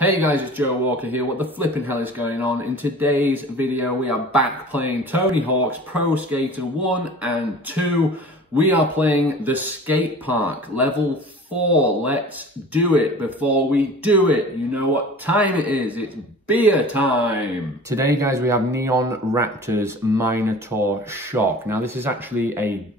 Hey guys, it's Joe Walker here. What the flipping hell is going on? In today's video, we are back playing Tony Hawk's Pro Skater 1 and 2. We are playing the skate park, level 4. Let's do it before we do it. You know what time it is. It's beer time. Today, guys, we have Neon Raptors Minotaur Shock. Now, this is actually a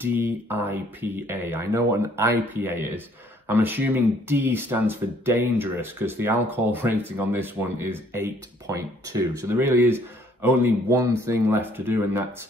DIPA. I know what an IPA is. I'm assuming D stands for dangerous because the alcohol rating on this one is 8.2. So there really is only one thing left to do and that's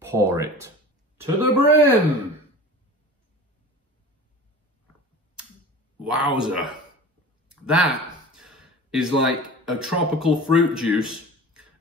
pour it to the brim. Wowza. That is like a tropical fruit juice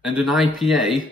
and an IPA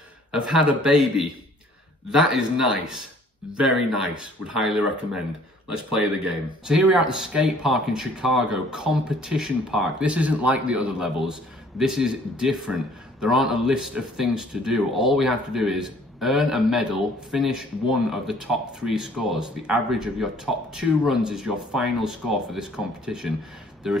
have had a baby. That is nice. Very nice. Would highly recommend. Let's play the game. So here we are at the skate park in Chicago, competition park. This isn't like the other levels. This is different. There aren't a list of things to do. All we have to do is earn a medal, finish one of the top three scores. The average of your top two runs is your final score for this competition. There are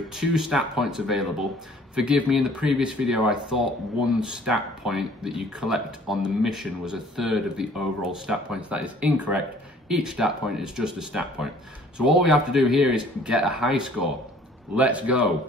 two stat points available. Forgive me, in the previous video I thought one stat point that you collect on the mission was a third of the overall stat points. That is incorrect. Each stat point is just a stat point. So all we have to do here is get a high score. Let's go.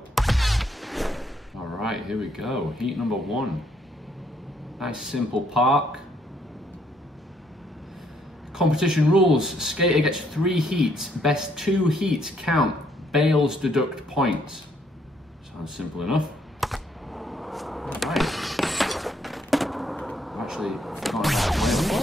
All right, here we go. Heat number one. Nice simple park. Competition rules. Skater gets three heats. Best two heats count. Bails deduct points. Sounds simple enough. All right. I've actually way.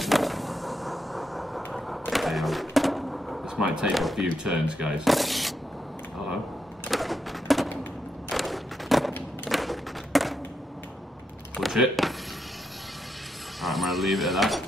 This might take a few turns, guys. Hello. Push it. Alright, I'm gonna leave it at that.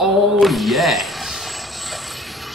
Oh, yes!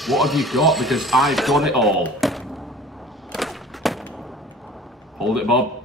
What have you got? Because I've got it all. Hold it, Bob.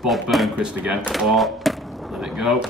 Bob Burnquist again. Oh, let it go.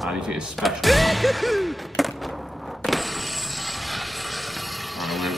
I need to get special.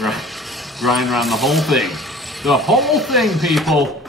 grind, grind around the whole thing. The whole thing, people!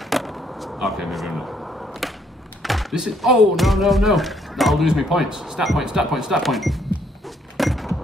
Okay, maybe I'm not. This is, oh, no, no, no. That'll lose me points. Stat point, stat point, stat point.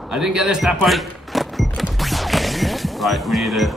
I didn't get this stat point. Right, we need a,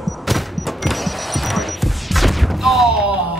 oh!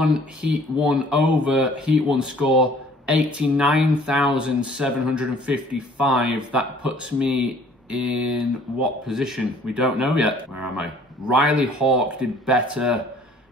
one, Heat one over, Heat one score 89,755. That puts me in what position? We don't know yet. Where am I? Riley Hawk did better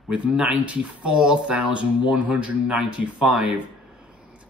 with 94,195.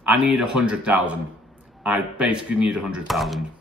I need 100,000. I basically need 100,000.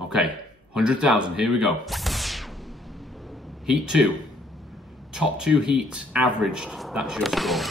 Okay, 100,000, here we go. Heat two top two heats averaged, that's your score.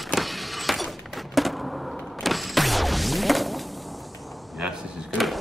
Yes, this is good.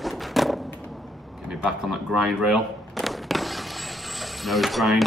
Get me back on that grind rail. Nose grind.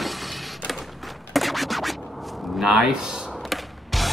Nice.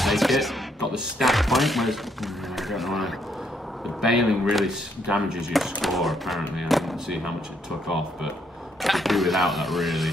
Take it. Got the stat point. Where's... I don't know The bailing really damages your score, apparently. I didn't see how much it took off, but do without that, really.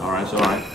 Alright, it's alright.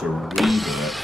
To revert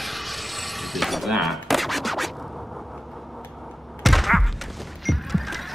because of that.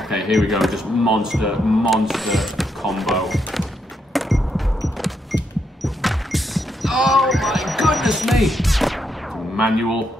Okay, here we go. Just monster, monster combo. Oh my goodness me! Manual.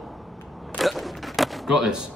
Got this.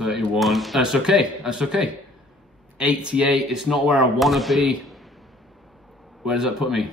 31. That's okay. That's okay. 88. It's not where I want to be. Where does that put me?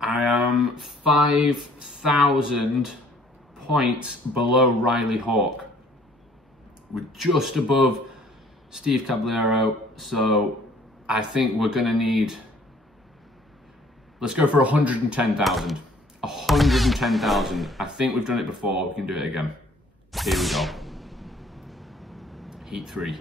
I am 5,000 points below Riley Hawk. We're just above Steve Caballero. So I think we're going to need, let's go for 110,000. 110,000. I think we've done it before. We can do it again. Here we go. Heat three.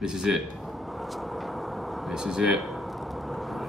This is it. This is it.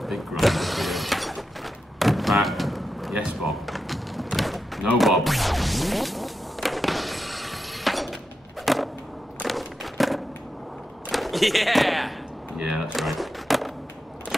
Big grind here. Back. Yes, Bob. No, Bob. Yeah! Yeah, that's right.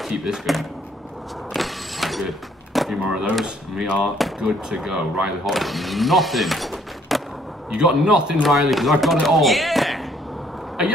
Keep this going. Right, good. A few more of those, and we are good to go. Riley Hot nothing. You got nothing, Riley, because I've got it all. Yeah! The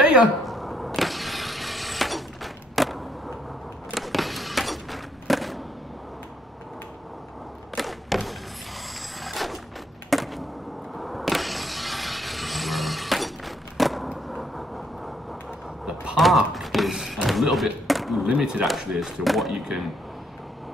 park is a little bit limited actually as to what you can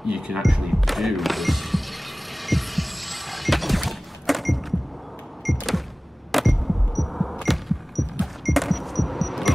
you can actually do.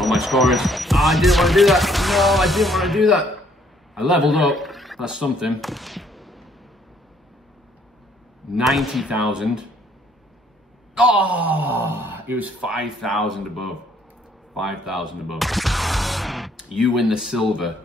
All my score is. Oh, I didn't want to do that. No, I didn't want to do that. I leveled up. That's something. 90,000. Oh, it was 5,000 above. 5,000 above. You win the silver.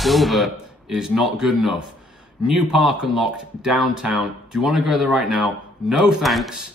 Silver is not good enough. New park unlocked downtown. Do you want to go there right now? No thanks.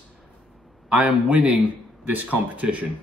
I am winning this competition.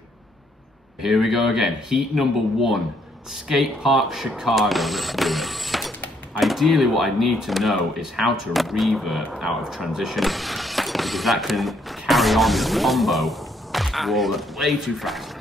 Here we go again. Heat number one. Skate Park Chicago. Let's do it. Ideally, what I need to know is how to revert out of transition because that can carry on the combo. Whoa, that's way too fast.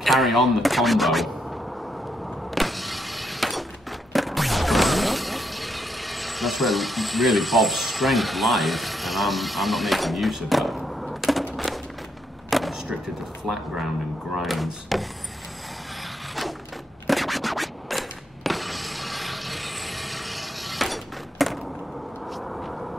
Carry on the combo. That's where really Bob's strength lies, and I'm I'm not making use of that restricted to flat ground and grinds.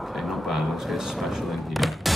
Okay, not bad. Let's get special in here.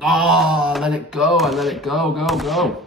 It. Oh, let it go. I let it go, go, go.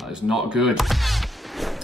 That is not good.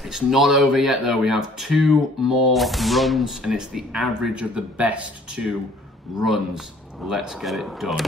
It's not over yet though. We have two more runs and it's the average of the best two runs. Let's get it done.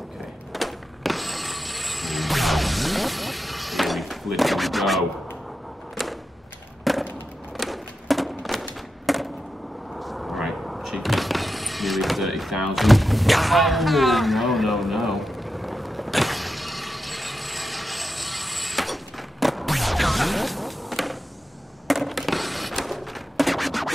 Okay. Here we flip and go. 30,000. Oh, no, no, no.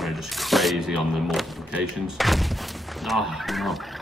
We're just crazy on the multiplications. Ah, no.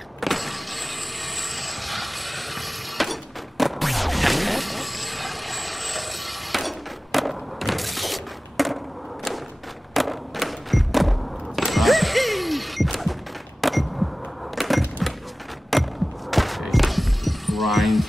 Grind.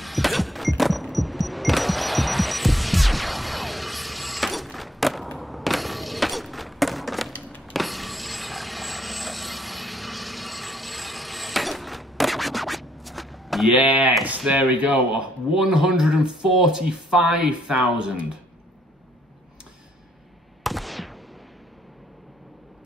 Yes, there we go. 145,000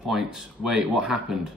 points. Wait, what happened?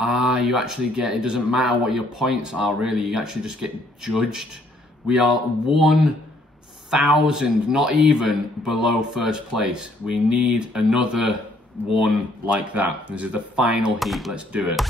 Ah, you actually get, it doesn't matter what your points are really, you actually just get judged. We are 1,000, not even below first place. We need another one like that. This is the final heat, let's do it.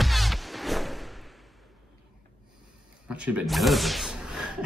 I'm actually a bit nervous.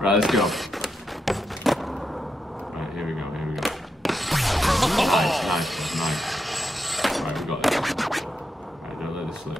right, let's go. Right, here we go, here we go. Nice, nice, nice. Right, we got it slip.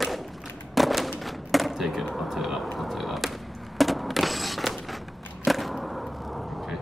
Take it, I'll take that, I'll take that. Okay.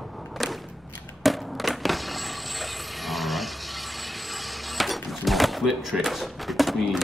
Alright. flip tricks between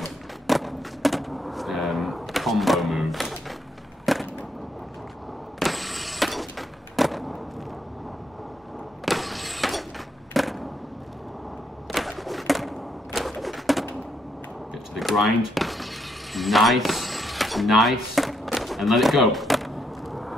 um, combo moves. Get to the grind. Nice, nice, and let it go.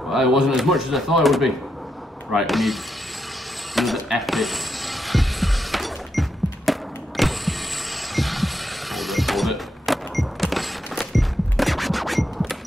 Well, it wasn't as much as I thought it would be. Right, we need another epic. Hold it, hold it.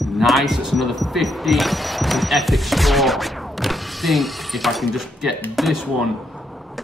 Nice, that's another 50. an epic score. I think if I can just get this one,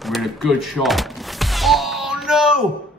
we're in a good shot. Oh no!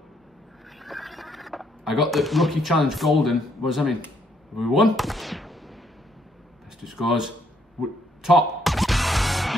I got the rookie challenge golden. What does that mean? We won? Best two scores. Top.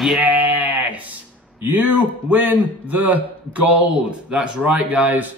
Yes! You win the gold. That's right, guys.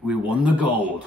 We won the gold.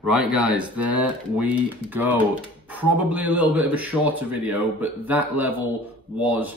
Right, guys, there we go. Probably a little bit of a shorter video, but that level was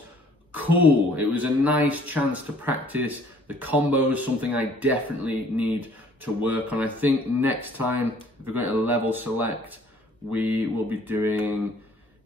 cool. It was a nice chance to practice the combos, something I definitely need to work on. I think next time, if we're going to level select, we will be doing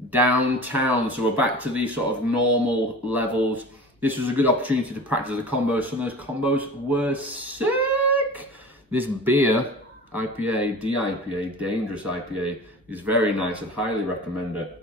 downtown. So we're back to these sort of normal levels. This was a good opportunity to practice the combos. Some of those combos were sick. This beer, IPA, DIPA, Dangerous IPA, is very nice. I'd highly recommend it.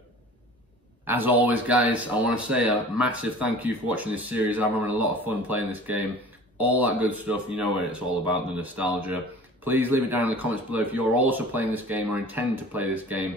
As always, guys, I want to say a massive thank you for watching this series. I'm having a lot of fun playing this game. All that good stuff, you know what it's all about, the nostalgia. Please leave it down in the comments below if you're also playing this game or intend to play this game.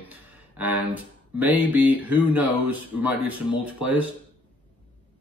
And maybe, who knows, we might do some multiplayers.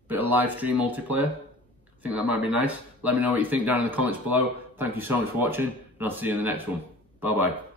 Bit of live stream multiplayer. I think that might be nice. Let me know what you think down in the comments below. Thank you so much for watching, and I'll see you in the next one. Bye-bye.